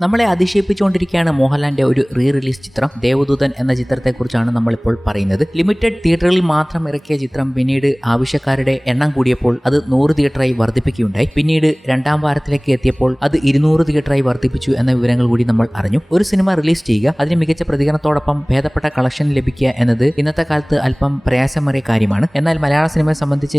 നമ്മളെ അതിശയിപ്പിച്ചുകൊണ്ടിരിക്കുകയാണ് മോഹൻലാലിന്റെ ഒരു റീ റിലീസ് ചിത്രം. ദേവദൂതൻ എന്ന ചിത്രത്തെക്കുറിച്ചാണ് നമ്മളിപ്പോൾ പറയുന്നത്. ലിമിറ്റഡ് തിയേറ്ററിൽ മാത്രം ഇറക്കിയ ചിത്രം പിന്നീട് ആവശ്യക്കാരുടെ എണ്ണം കൂടിയപ്പോൾ അത് നൂറ് തിയേറ്ററായി വർദ്ധിപ്പിക്കുകയുണ്ടായി. പിന്നീട് രണ്ടാം വാരത്തിലേക്ക് എത്തിയപ്പോൾ അത് ഇരുന്നൂറ് തിയേറ്ററായി വർദ്ധിപ്പിച്ചു എന്ന വിവരങ്ങൾ കൂടി നമ്മൾ അറിഞ്ഞു. ഒരു സിനിമ റിലീസ് ചെയ്യുക അതിന് മികച്ച പ്രതികരണത്തോടൊപ്പം ഭേദപ്പെട്ട കളക്ഷൻ ലഭിക്കുക എന്നത് ഇന്നത്തെ കാലത്ത് അല്പം പ്രയാസമേറിയ കാര്യമാണ്. എന്നാൽ മലയാള സിനിമയെ സംബന്ധിച്ച്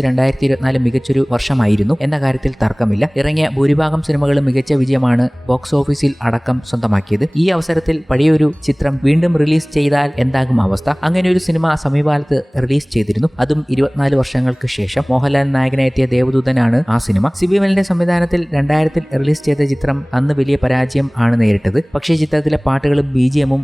രണ്ടായിരത്തി ഇരുപത്തിനാല് മികച്ചൊരു വർഷമായിരുന്നു. എന്ന കാര്യത്തിൽ തർക്കമില്ല. ഇറങ്ങിയ ഭൂരിഭാഗം സിനിമകളും മികച്ച വിജയമാണ്. ബോക്സ് ഓഫീസിൽ അടക്കം സ്വന്തമാക്കിയത്. ഈ അവസരത്തിൽ പഴയൊരു ചിത്രം വീണ്ടും റിലീസ് ചെയ്താൽ എന്താകും അവസ്ഥ? അങ്ങനെ ഒരു സിനിമ സമീപകാലത്ത് റിലീസ് ചെയ്തിരുന്നു. അതും ഇരുപത്തിനാല് വർഷങ്ങൾക്ക് ശേഷം മോഹൻലാൽ നായകനെത്തിയ ദേവദൂതനാണ് ആ സിനിമ. സിബിമലിന്റെ സംവിധാനത്തിൽ രണ്ടായിരത്തിൽ റിലീസ് ചെയ്ത ചിത്രം അന്ന് വലിയ പരാജയം ആണ് നേരിട്ടത്. പക്ഷേ ചിത്രത്തിലെ പാട്ടുകളും ബിജിഎമ്മും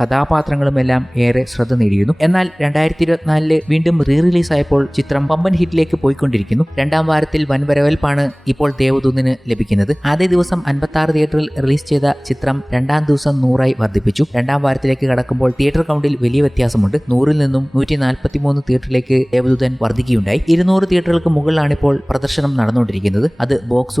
കഥാപാത്രങ്ങളും എല്ലാം ഏറെ ശ്രദ്ധ നേടിയിരുന്നു. എന്നാൽ രണ്ടായിരത്തി ഇരുപത്തിനാലിൽ വീണ്ടും റീ റിലീസ് ആയപ്പോൾ ചിത്രം പമ്പൻ ഹിറ്റിലേക്ക് പോയിക്കൊണ്ടിരിക്കുന്നു. രണ്ടാം വാരത്തിൽ വൻ വരവേൽപ്പാണ് ഇപ്പോൾ ദേവദൂതിന് ലഭിക്കുന്നത്. ആദ്യ ദിവസം അൻപത്തി തിയേറ്ററിൽ റിലീസ് ചെയ്ത ചിത്രം രണ്ടാം ദിവസം നൂറായി വർദ്ധിപ്പിച്ചു. രണ്ടാം വാരത്തിലേക്ക് കടക്കുമ്പോൾ തിയേറ്റർ കൗണ്ടിൽ വലിയ വ്യത്യാസമുണ്ട്. നൂറിൽ നിന്നും നൂറ്റി നാൽപ്പത്തി മൂന്ന് തിയേറ്ററിലേക്ക് ദേവദൂതൻ വർദ്ധിക്കുകയുണ്ടായി. ഇരുന്നൂറ് തിയേറ്ററുകൾക്ക് മുകളിലാണ് ഇപ്പോൾ പ്രദർശനം നടന്നുകൊണ്ടിരിക്കുന്നത്. അത് ബോക്സ്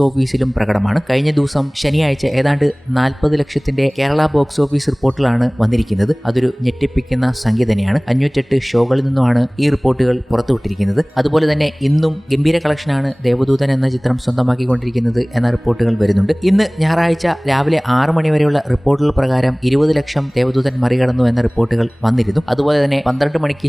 ഓഫീസിലും പ്രകടമാണ്. കഴിഞ്ഞ ദിവസം ശനിയാഴ്ച ഏതാണ്ട് നാൽപ്പത് ലക്ഷത്തിന്റെ കേരള ബോക്സ് ഓഫീസ് റിപ്പോർട്ടിലാണ് വന്നിരിക്കുന്നത്. അതൊരു ഞെട്ടിപ്പിക്കുന്ന സംഖ്യ തന്നെയാണ്. അഞ്ഞൂറ്റെട്ട് ഷോകളിൽ നിന്നുമാണ് ഈ റിപ്പോർട്ടുകൾ പുറത്തുവിട്ടിരിക്കുന്നത്. അതുപോലെ തന്നെ ഇന്നും ഗംഭീര കളക്ഷനാണ് ദേവദൂതൻ എന്ന ചിത്രം സ്വന്തമാക്കിക്കൊണ്ടിരിക്കുന്നത് എന്ന റിപ്പോർട്ടുകൾ വരുന്നുണ്ട്. ഇന്ന് ഞായറാഴ്ച രാവിലെ ആറ് മണി വരെയുള്ള റിപ്പോർട്ടുകൾ പ്രകാരം ഇരുപത് ലക്ഷം ദേവദൂതൻ മറികടന്നു എന്ന റിപ്പോർട്ടുകൾ വന്നിരുന്നു. അതുപോലെ തന്നെ പന്ത്രണ്ട് മണിക്ക്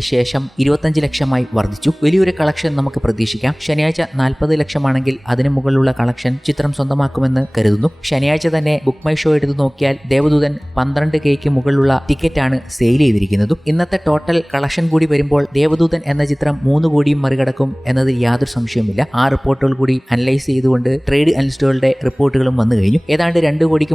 ശേഷം ഇരുപത്തഞ്ച് ലക്ഷമായി വർദ്ധിച്ചു. വലിയൊരു കളക്ഷൻ നമുക്ക് പ്രതീക്ഷിക്കാം. ശനിയാഴ്ച നാൽപ്പത് ലക്ഷമാണെങ്കിൽ അതിനു മുകളിലുള്ള കളക്ഷൻ ചിത്രം സ്വന്തമാക്കുമെന്ന് കരുതുന്നു. ശനിയാഴ്ച തന്നെ ബുക്ക് മൈ ഷോ എടുത്തു നോക്കിയാൽ ദേവദൂതൻ പന്ത്രണ്ട് കെയ്ക്ക് മുകളിലുള്ള ടിക്കറ്റാണ് സെയിൽ ചെയ്തിരിക്കുന്നതും. ഇന്നത്തെ ടോട്ടൽ കളക്ഷൻ കൂടി വരുമ്പോൾ ദേവദൂതൻ എന്ന ചിത്രം മൂന്ന് കോടിയും മറികടക്കും എന്നത് യാതൊരു സംശയവുമില്ല. ആ റിപ്പോർട്ടുകൾ കൂടി അനലൈസ് ചെയ്തുകൊണ്ട് ട്രേഡ് അനലിസ്റ്റുകളുടെ റിപ്പോർട്ടുകളും വന്നു കഴിഞ്ഞു. ഏതാണ്ട് രണ്ട് കോടിക്ക്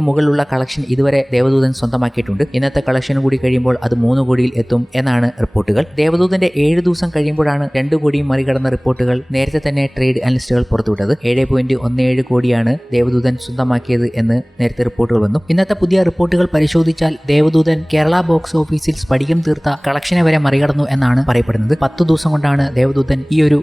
മുകളിലുള്ള കളക്ഷൻ ഇതുവരെ ദേവദൂതൻ സ്വന്തമാക്കിയിട്ടുണ്ട്. ഇന്നത്തെ കളക്ഷൻ കൂടി കഴിയുമ്പോൾ അത് മൂന്ന് കോടിയിൽ എത്തും എന്നാണ് റിപ്പോർട്ടുകൾ. ദേവദൂതന്റെ ഏഴ് ദിവസം കഴിയുമ്പോഴാണ് രണ്ട് കോടിയും മറികടന്ന റിപ്പോർട്ടുകൾ നേരത്തെ തന്നെ ട്രേഡ് അനലിസ്റ്റുകൾ പുറത്തുവിട്ടത്. ഏഴ് പോയിന്റ് ഒന്ന് ഏഴ് കോടിയാണ് ദേവദൂതൻ സ്വന്തമാക്കിയത് എന്ന് നേരത്തെ റിപ്പോർട്ടുകൾ വന്നു. ഇന്നത്തെ പുതിയ റിപ്പോർട്ടുകൾ പരിശോധിച്ചാൽ ദേവദൂതൻ കേരള ബോക്സ് ഓഫീസിൽ സ്പടികം തീർത്ത കളക്ഷനെ വരെ മറികടന്നു എന്നാണ് പറയപ്പെടുന്നത്. പത്ത് ദിവസം കൊണ്ടാണ് ദേവദൂതൻ ഈ ഒരു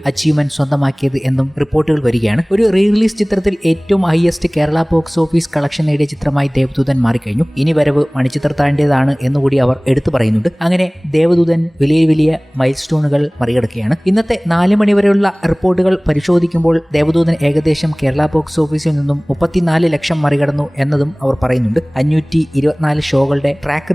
അച്ചീവ്മെന്റ് സ്വന്തമാക്കിയത് എന്നും റിപ്പോർട്ടുകൾ വരികയാണ്. ഒരു റീ റിലീസ് ചിത്രത്തിൽ ഏറ്റവും highest Kerala box office collection നേടിയ ചിത്രമായി ദേവദൂതൻ മാറിക്കഴിഞ്ഞു. ഇനി വരവ് മണിച്ചിത്രത്താഴേണ്ടതാണ് എന്നുകൂടി അവർ എടുത്തു പറയുന്നുണ്ട്. അങ്ങനെ ദേവദൂതൻ വലിയ വലിയ മൈൽ സ്റ്റോണുകൾ മറികടക്കുകയാണ്. ഇന്നത്തെ നാല് മണി വരെയുള്ള റിപ്പോർട്ടുകൾ പരിശോധിക്കുമ്പോൾ ദേവദൂതൻ ഏകദേശം കേരള ബോക്സ് ഓഫീസിൽ നിന്നും മുപ്പത്തിനാല് ലക്ഷം മറികടന്നു എന്നതും അവർ പറയുന്നുണ്ട്. അഞ്ഞൂറ്റി ഇരുപത്തിനാല് ഷോകളുടെ ട്രാക്ക്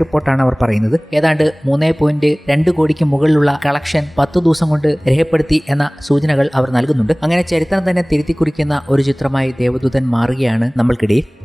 റിപ്പോർട്ടാണ് അവർ പറയുന്നത്. ഏതാണ്ട് മൂന്ന് പോയിന്റ് രണ്ട് കോടിക്ക് മുകളിലുള്ള കളക്ഷൻ പത്ത് ദിവസം കൊണ്ട് രേഖപ്പെടുത്തി എന്ന സൂചനകൾ അവർ നൽകുന്നുണ്ട്. അങ്ങനെ ചരിത്രം തന്നെ തിരുത്തി കുറിക്കുന്ന ഒരു ചിത്രമായി ദേവദൂതൻ മാറുകയാണ് നമ്മൾക്കിടയിൽ.